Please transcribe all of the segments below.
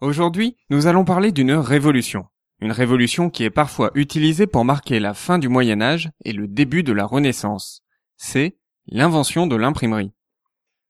Aujourd'hui, nous allons parler d'une révolution. Une révolution qui est parfois utilisée pour marquer la fin du Moyen Âge et le début de la Renaissance. C'est l'invention de l'imprimerie.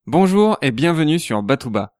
Bonjour et bienvenue sur Batouba.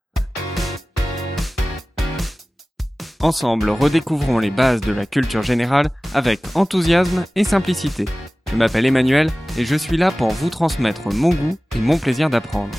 Ensemble, redécouvrons les bases de la culture générale avec enthousiasme et simplicité. Je m'appelle Emmanuel et je suis là pour vous transmettre mon goût et mon plaisir d'apprendre.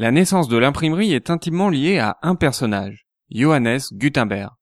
La naissance de l'imprimerie est intimement liée à un personnage, Johannes Gutenberg.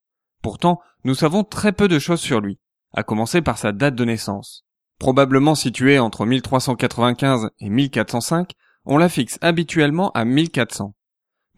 Pourtant, nous savons très peu de choses sur lui, à commencer par sa date de naissance. Probablement située entre 1395 et 1405, on la fixe habituellement à 1400.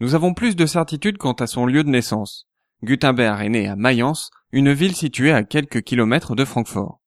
Nous avons plus de certitude quant à son lieu de naissance. Gutenberg est né à Mayence, une ville située à quelques kilomètres de Francfort.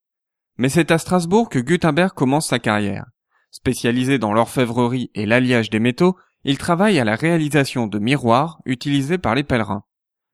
Mais c'est à Strasbourg que Gutenberg commence sa carrière. Spécialisé dans l'orfèvrerie et l'alliage des métaux, il travaille à la réalisation de miroirs utilisés par les pèlerins.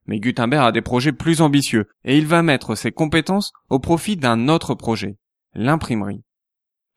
Mais Gutenberg a des projets plus ambitieux et il va mettre ses compétences au profit d'un autre projet, l'imprimerie.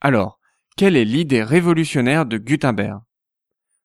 Alors, quelle est l'idée révolutionnaire de Gutenberg?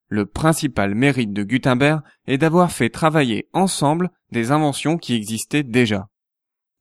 Le principal mérite de Gutenberg est d'avoir fait travailler ensemble des inventions qui existaient déjà.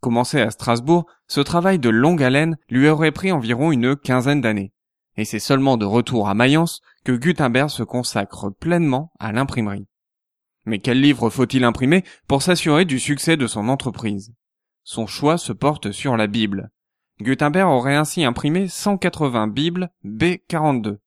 Commencé à Strasbourg, ce travail de longue haleine lui aurait pris environ une quinzaine d'années et c'est seulement de retour à Mayence que Gutenberg se consacre pleinement à l'imprimerie. Mais quel livre faut-il imprimer pour s'assurer du succès de son entreprise? Son choix se porte sur la Bible. Gutenberg aurait ainsi imprimé 180 Bibles B42.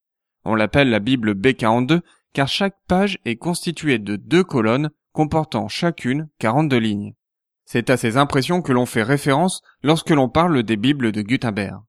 On l'appelle la Bible B42 car chaque page est constituée de deux colonnes comportant chacune 42 lignes. C'est à ces impressions que l'on fait référence lorsque l'on parle des Bibles de Gutenberg.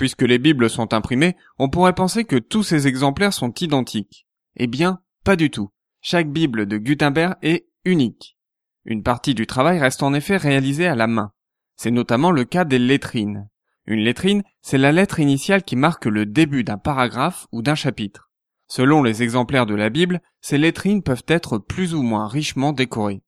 Puisque les Bibles sont imprimées, on pourrait penser que tous ces exemplaires sont identiques. Eh bien, pas du tout. Chaque Bible de Gutenberg est unique. Une partie du travail reste en effet réalisée à la main. C'est notamment le cas des lettrines. Une lettrine, c'est la lettre initiale qui marque le début d'un paragraphe ou d'un chapitre. Selon les exemplaires de la Bible, ces lettrines peuvent être plus ou moins richement décorées.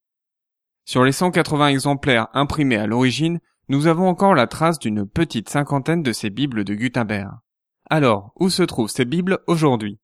Sur les 180 exemplaires imprimés à l'origine, nous avons encore la trace d'une petite cinquantaine de ces Bibles de Gutenberg. Alors, où se trouvent ces Bibles aujourd'hui?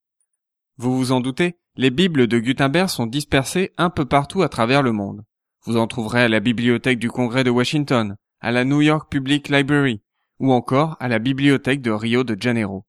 Vous vous en doutez, les Bibles de Gutenberg sont dispersées un peu partout à travers le monde. Vous en trouverez à la Bibliothèque du Congrès de Washington, à la New York Public Library, ou encore à la Bibliothèque de Rio de Janeiro.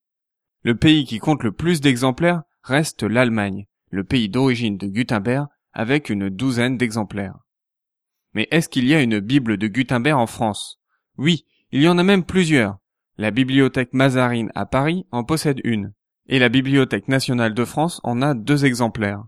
Le pays qui compte le plus d'exemplaires reste l'Allemagne, le pays d'origine de Gutenberg, avec une douzaine d'exemplaires. Mais est-ce qu'il y a une Bible de Gutenberg en France? Oui, il y en a même plusieurs. La Bibliothèque Mazarine à Paris en possède une, et la Bibliothèque nationale de France en a deux exemplaires.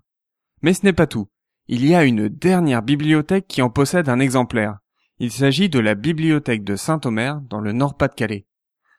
Mais ce n'est pas tout. Il y a une dernière bibliothèque qui en possède un exemplaire. Il s'agit de la Bibliothèque de Saint-Omer dans le Nord-Pas-de-Calais.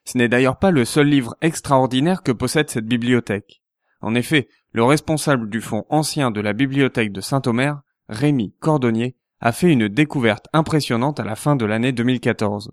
Ce n'est d'ailleurs pas le seul livre extraordinaire que possède cette bibliothèque. En effet, le responsable du fonds ancien de la bibliothèque de Saint-Omer, Rémi Cordonnier, a fait une découverte impressionnante à la fin de l'année 2014.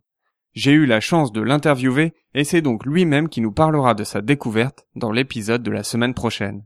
J'ai eu la chance de l'interviewer et c'est donc lui-même qui nous parlera de sa découverte dans l'épisode de la semaine prochaine.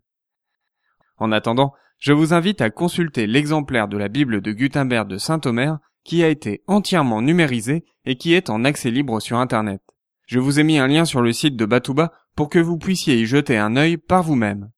En attendant, je vous invite à consulter l'exemplaire de la Bible de Gutenberg de Saint-Omer qui a été entièrement numérisé et qui est en accès libre sur Internet. Je vous ai mis un lien sur le site de Batouba pour que vous puissiez y jeter un œil par vous-même.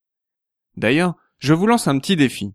D'ailleurs, je vous lance un petit défi.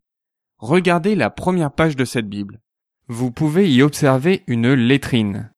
Regardez la première page de cette Bible. Vous pouvez y observer une lettrine.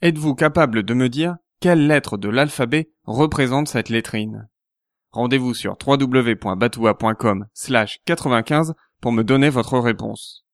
Êtes-vous capable de me dire quelle lettre de l'alphabet représente cette lettrine? Rendez-vous sur www.batoua.com slash 95 pour me donner votre réponse.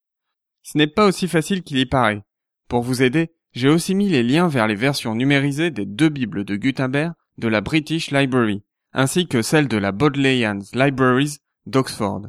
Ce n'est pas aussi facile qu'il y paraît. Pour vous aider, j'ai aussi mis les liens vers les versions numérisées des deux Bibles de Gutenberg de la British Library, ainsi que celles de la Bodleian Libraries d'Oxford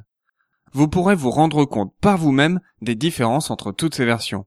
vous pourrez vous rendre compte par vous-même des différences entre toutes ces versions.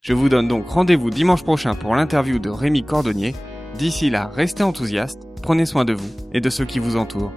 Je vous donne donc rendez-vous dimanche prochain pour l'interview de Rémi Cordonnier. D'ici là, restez enthousiastes, prenez soin de vous et de ceux qui vous entourent.